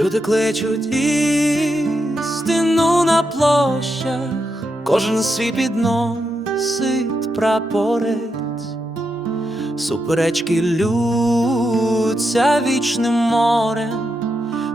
Люди кличуть істину на площах, кожен свій підносить прапорець, суперечки лються вічним морем,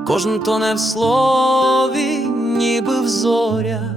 кожен тоне в слові, ніби в зорях,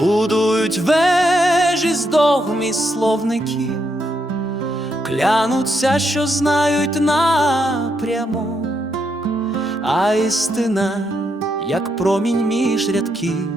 будують вежі з догм і словників, клянуться, що знають напрямок а істина, як промінь між рядків,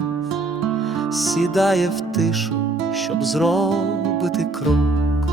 сідає в тишу, щоб зробити крок.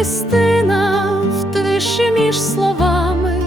Істина в тиші між словами,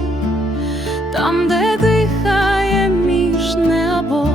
там, де дихає між не або,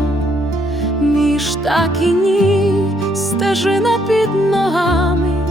між так і ні, стежина під ногами,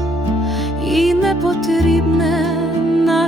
і не потрібне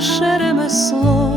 наше ремесло.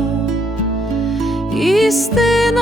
Істина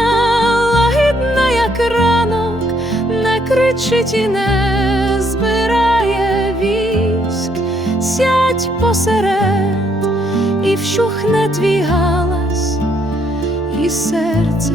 лагідна, як ранок, не кричить і не збирає військ, сядь посеред, і вщухне твій галас, і серце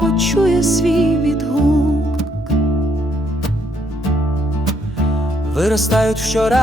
почує свій відгук. Виростають вчорашні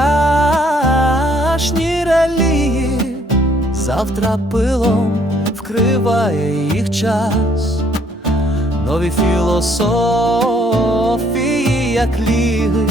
релігії, завтра пилом вкриває їх час, нові філософії, як ліги,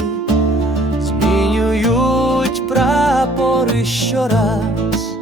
змінюють прапори щораз,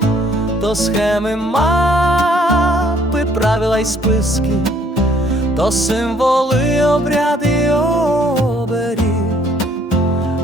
то схеми мапи, правила й списки, то символи, обряди, оберіг.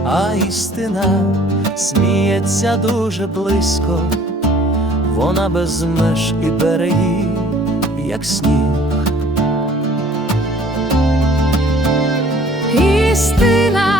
А істина сміється дуже близько, вона без меж і берегів, як сніг. Істина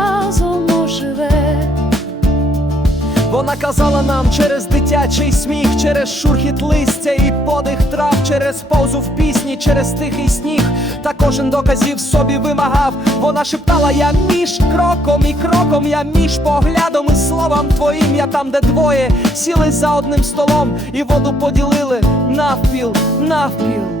казала нам через дитячий сміх, через шурхіт листя і подих трав, через паузу в пісні, через тихий сніг. Та кожен доказів собі вимагав. Вона шептала, я між кроком і кроком, я між поглядом і словом твоїм. Я там, де двоє сіли за одним столом і воду поділили навпіл, навпіл.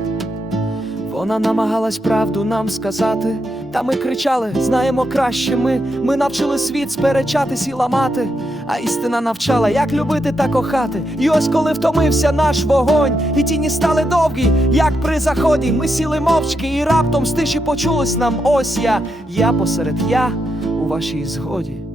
Вона намагалась правду нам сказати, та ми кричали, знаємо краще ми. Ми навчили світ сперечатись і ламати, а істина навчала, як любити та кохати. І ось коли втомився наш вогонь, і тіні стали довгі, як при заході. Ми сіли мовчки, і раптом з тиші почулось нам ось я, я посеред я у вашій згоді.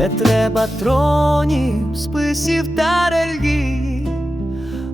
Не треба тронів, списів та релігій,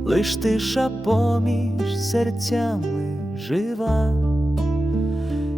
лиш тиша поміж серцями жива,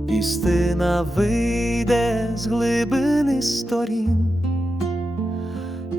істина вийде з глибини сторін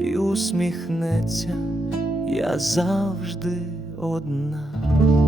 і усміхнеться, я завжди одна.